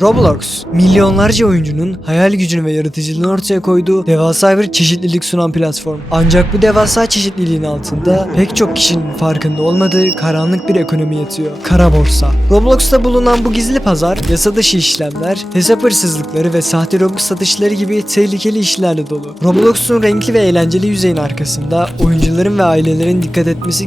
Roblox, milyonlarca oyuncunun hayal gücünü ve yaratıcılığını ortaya koyduğu devasa bir çeşitlilik sunan platform. Ancak bu devasa çeşitliliğin altında pek çok kişinin farkında olmadığı karanlık bir ekonomi yatıyor. Kara borsa. Roblox'ta bulunan bu gizli pazar, yasa dışı işlemler, hesap hırsızlıkları ve sahte Robux satışları gibi tehlikeli işlerle dolu. Roblox'un renkli ve eğlenceli yüzeyin arkasında oyuncuların ve ailelerin dikkat etmesi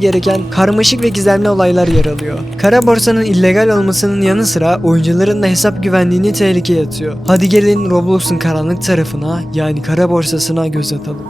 gereken karmaşık ve gizemli olaylar yer alıyor. Kara borsanın illegal olmasının yanı sıra oyuncuların da hesap güvenliğini tehlikeye atıyor. Hadi gelin Roblox'un karanlık tarafına yani kara borsasına göz atalım.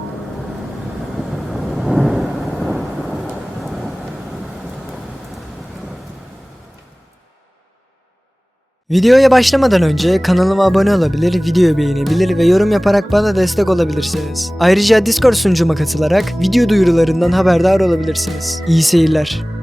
Videoya başlamadan önce kanalıma abone olabilir, videoyu beğenebilir ve yorum yaparak bana destek olabilirsiniz. Ayrıca Discord sunucuma katılarak video duyurularından haberdar olabilirsiniz. İyi seyirler.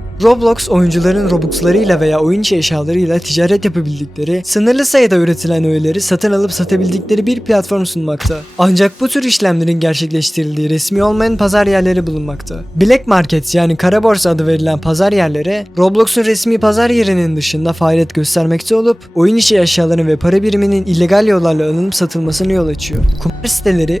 Roblox oyuncuların Robux'larıyla veya oyun içi eşyalarıyla ticaret yapabildikleri, sınırlı sayıda üretilen öğeleri satın alıp satabildikleri bir platform sunmakta. Ancak bu tür işlemlerin gerçekleştirildiği resmi olmayan pazar yerleri bulunmakta. Black Market yani kara borsa adı verilen pazar yerleri, Roblox'un resmi pazar yerinin dışında faaliyet göstermekte olup, oyun içi eşyaların ve para biriminin illegal yollarla alınıp satılmasına yol açıyor. Kumar siteleri,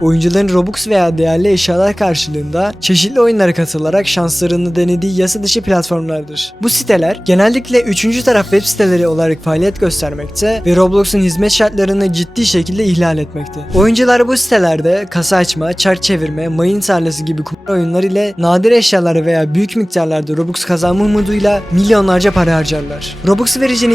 oyuncuların Robux veya değerli eşyalar karşılığında çeşitli oyunlara katılarak şanslarını denediği yasa dışı platformlardır. Bu siteler genellikle üçüncü taraf web siteleri olarak faaliyet göstermekte ve Roblox'un hizmet şartlarını ciddi şekilde ihlal etmekte. Oyuncular bu sitelerde kasa açma, çark çevirme, mayın tarlası gibi kumar oyunlar ile nadir eşyaları veya büyük miktarlarda Robux kazanma umuduyla milyonlarca para harcarlar. Robux vereceğini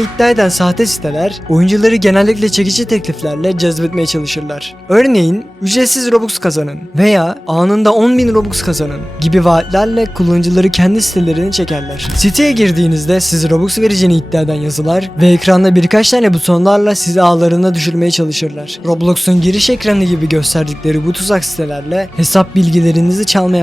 iddia eden sahte siteler oyuncuları genellikle çekici tekliflerle cezbetmeye çalışırlar. Örneğin ücretsiz Robux kazanın veya anında 10.000 Robux kazanın gibi vaatlerle kullanıcıları kendi sitelerine çekerler. Siteye girdiğinizde sizi Robux vereceğini iddia eden yazılar ve ekranda birkaç tane butonlarla sizi ağlarına düşürmeye çalışırlar. Roblox'un giriş ekranı gibi gösterdikleri bu tuzak sitelerle hesap bilgilerinizi çalmaya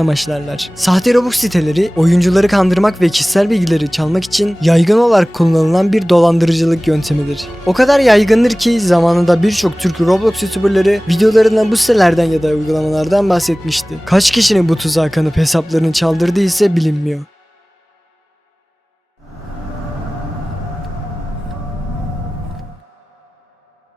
amaçlarlar. Sahte Robux siteleri oyuncuları kandırmak ve kişisel bilgileri çalmak için yaygın olarak kullanılan bir dolandırıcılık yöntemidir. O kadar yaygındır ki zamanında birçok Türk Roblox YouTuberları videolarında bu sitelerden ya da uygulamalardan bahsetmişti. Kaç kişinin bu tuzağa kanıp hesaplarını çaldırdığı ise bilinmiyor.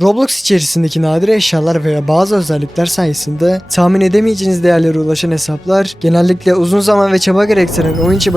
Roblox içerisindeki nadir eşyalar veya bazı özellikler sayesinde tahmin edemeyeceğiniz değerlere ulaşan hesaplar genellikle uzun zaman ve çaba gerektiren oyun içi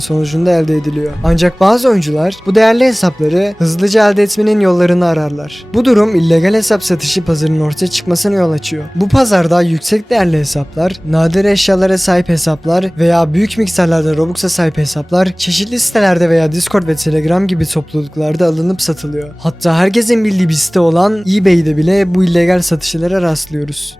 sonucunda elde ediliyor. Ancak bazı oyuncular bu değerli hesapları hızlıca elde etmenin yollarını ararlar. Bu durum illegal hesap satışı pazarının ortaya çıkmasına yol açıyor. Bu pazarda yüksek değerli hesaplar, nadir eşyalara sahip hesaplar veya büyük miktarlarda Robux'a sahip hesaplar çeşitli sitelerde veya Discord ve Telegram gibi topluluklarda alınıp satılıyor. Hatta herkesin bildiği bir site olan eBay'de bile bu illegal satışlara rastlıyoruz.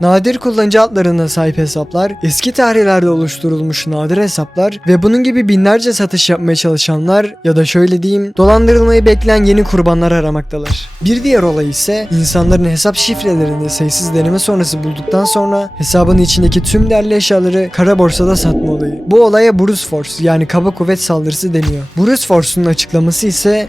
Nadir kullanıcı adlarına sahip hesaplar, eski tarihlerde oluşturulmuş nadir hesaplar ve bunun gibi binlerce satış yapmaya çalışanlar ya da şöyle diyeyim dolandırılmayı bekleyen yeni kurbanlar aramaktalar. Bir diğer olay ise insanların hesap şifrelerini sayısız deneme sonrası bulduktan sonra hesabın içindeki tüm değerli eşyaları kara borsada satma olayı. Bu olaya Brute Force yani kaba kuvvet saldırısı deniyor. Brute Force'un açıklaması ise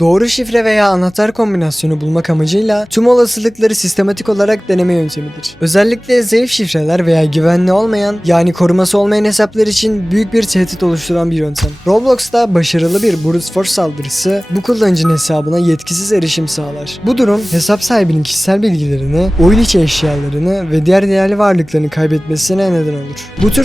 doğru şifre veya anahtar kombinasyonu bulmak amacıyla tüm olasılıkları sistematik olarak deneme yöntemidir. Özellikle zayıf şifreler veya güvenli olmayan yani koruması olmayan hesaplar için büyük bir tehdit oluşturan bir yöntem. Roblox'ta başarılı bir brute force saldırısı bu kullanıcının hesabına yetkisiz erişim sağlar. Bu durum hesap sahibinin kişisel bilgilerini, oyun içi eşyalarını ve diğer değerli varlıklarını kaybetmesine neden olur. Bu tür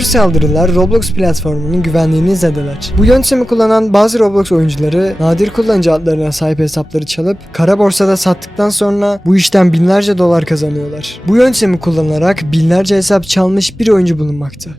saldırılar Roblox platformunun güvenliğini zedeler. Bu yöntemi kullanan bazı Roblox oyuncuları nadir kullanıcı adlarına sahip hesapları çalıp kara borsada sattıktan sonra bu işten binlerce dolar kazanıyorlar. Bu yöntemi kullanarak binlerce hesap çalmış bir oyuncu bulunmakta.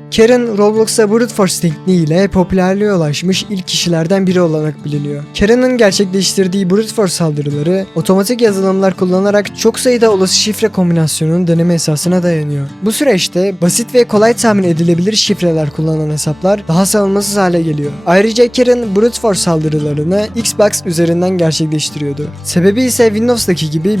Karen Roblox'a Brute Force tekniğiyle popülerliğe ulaşmış ilk kişilerden biri olarak biliniyor. Karen'ın gerçekleştirdiği Brute Force saldırıları otomatik yazılımlar kullanarak çok sayıda olası şifre kombinasyonunun deneme esasına dayanıyor. Bu süreçte basit ve kolay tahmin edilebilir şifreler kullanan hesaplar daha savunmasız hale geliyor. Ayrıca Karen Brute Force saldırılarını Xbox üzerinden gerçekleştiriyordu. Sebebi ise Windows'daki gibi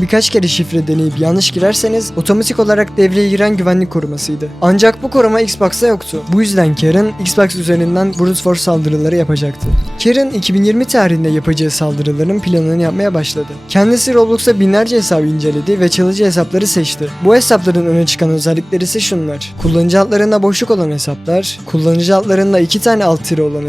birkaç kere şifre deneyip yanlış girerseniz otomatik olarak devreye giren güvenlik korumasıydı. Ancak bu koruma Xbox'ta yoktu. Yoktu. Bu yüzden Karen Xbox üzerinden brute force saldırıları yapacaktı. Karen 2020 tarihinde yapacağı saldırıların planını yapmaya başladı. Kendisi Roblox'ta binlerce hesabı inceledi ve çalıcı hesapları seçti. Bu hesapların öne çıkan özellikleri ise şunlar. Kullanıcı adlarında boşluk olan hesaplar, kullanıcı adlarında iki tane alt tire olan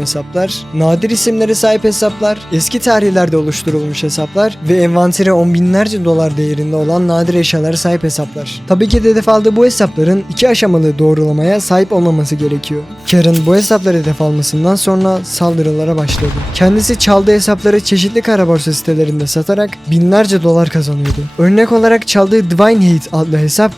hesaplar, nadir isimlere sahip hesaplar, eski tarihlerde oluşturulmuş hesaplar ve envanteri on binlerce dolar değerinde olan nadir eşyalara sahip hesaplar. Tabii ki de hedef aldığı bu hesapların iki aşamalı doğrulamaya sahip olmaması gerekiyor. Karen bu hesapları hedef almasından sonra saldırılara başladı. Kendisi çaldığı hesapları çeşitli kara borsa sitelerinde satarak binlerce dolar kazanıyordu. Örnek olarak çaldığı Divine Hate adlı hesap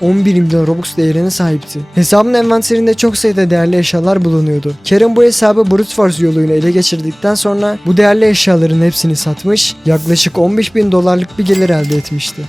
11 milyon Robux değerine sahipti. Hesabın envanterinde çok sayıda değerli eşyalar bulunuyordu. Karen bu hesabı brute force yoluyla ele geçirdikten sonra bu değerli eşyaların hepsini satmış, yaklaşık 15 bin dolarlık bir gelir elde etmişti.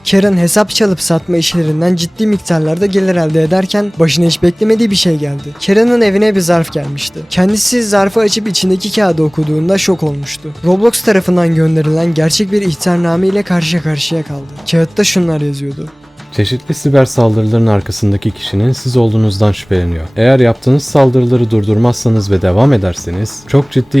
Karen hesap çalıp satma işlerinden ciddi miktarlarda gelir elde ederken başına hiç beklemediği bir şey geldi. Karen'ın evine bir zarf gelmişti. Kendisi zarfı açıp içindeki kağıdı okuduğunda şok olmuştu. Roblox tarafından gönderilen gerçek bir ihtarname ile karşı karşıya kaldı. Kağıtta şunlar yazıyordu. Çeşitli siber saldırıların arkasındaki kişinin siz olduğunuzdan şüpheleniyor. Eğer yaptığınız saldırıları durdurmazsanız ve devam ederseniz çok ciddi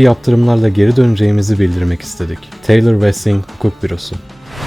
yaptırımlarla geri döneceğimizi bildirmek istedik. Taylor Wessing Hukuk Bürosu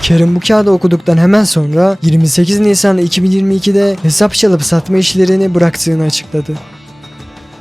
Karen bu kağıdı okuduktan hemen sonra 28 Nisan 2022'de hesap çalıp satma işlerini bıraktığını açıkladı.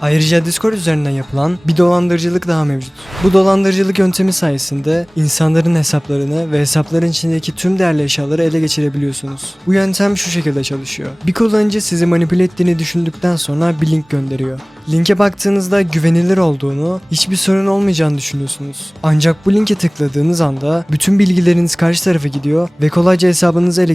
Ayrıca Discord üzerinden yapılan bir dolandırıcılık daha mevcut. Bu dolandırıcılık yöntemi sayesinde insanların hesaplarını ve hesapların içindeki tüm değerli eşyaları ele geçirebiliyorsunuz. Bu yöntem şu şekilde çalışıyor. Bir kullanıcı sizi manipüle ettiğini düşündükten sonra bir link gönderiyor. Linke baktığınızda güvenilir olduğunu, hiçbir sorun olmayacağını düşünüyorsunuz. Ancak bu linke tıkladığınız anda bütün bilgileriniz karşı tarafa gidiyor ve kolayca hesabınızı ele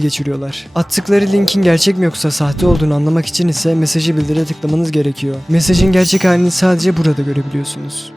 geçiriyorlar. Attıkları linkin gerçek mi yoksa sahte olduğunu anlamak için ise mesajı bildire tıklamanız gerekiyor. Mesajın gerçek halini sadece burada görebiliyorsunuz.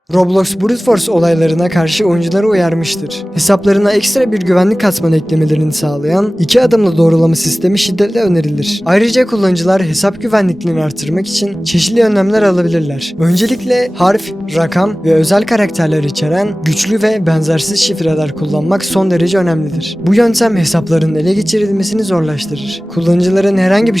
Roblox Brute Force olaylarına karşı oyuncuları uyarmıştır. Hesaplarına ekstra bir güvenlik katmanı eklemelerini sağlayan iki adımlı doğrulama sistemi şiddetle önerilir. Ayrıca kullanıcılar hesap güvenliklerini artırmak için çeşitli önlemler alabilirler. Öncelikle harf, rakam ve özel karakterler içeren güçlü ve benzersiz şifreler kullanmak son derece önemlidir. Bu yöntem hesapların ele geçirilmesini zorlaştırır. Kullanıcıların herhangi bir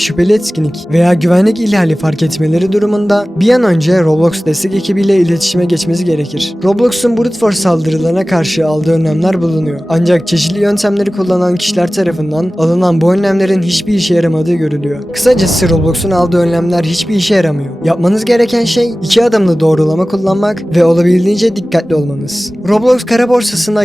şüpheli etkinlik veya güvenlik ihlali fark etmeleri durumunda bir an önce Roblox destek ekibiyle iletişime geçmesi gerekir. Roblox'un brute force saldırılarına karşı aldığı önlemler bulunuyor. Ancak çeşitli yöntemleri kullanan kişiler tarafından alınan bu önlemlerin hiçbir işe yaramadığı görülüyor. Kısacası Roblox'un aldığı önlemler hiçbir işe yaramıyor. Yapmanız gereken şey iki adımlı doğrulama kullanmak ve olabildiğince dikkatli olmanız. Roblox kara borsasında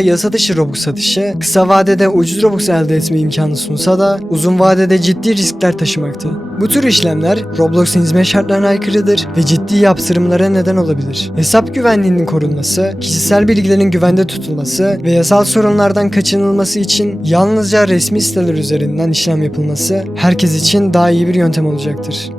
yasa dışı Robux satışı kısa vadede ucuz Robux elde etme imkanı sunsa da uzun vadede ciddi riskler taşımakta. Bu tür işlemler Roblox'un hizmet şartlarına aykırıdır ve ciddi yaptırımlara neden olabilir. Hesap güvenliğinin korunması, kişisel bilgilerin güvende tutulması ve yasal sorunlardan kaçınılması için yalnızca resmi siteler üzerinden işlem yapılması herkes için daha iyi bir yöntem olacaktır.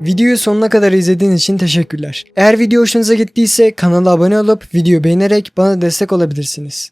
Videoyu sonuna kadar izlediğin için teşekkürler. Eğer video hoşunuza gittiyse kanala abone olup video beğenerek bana destek olabilirsiniz.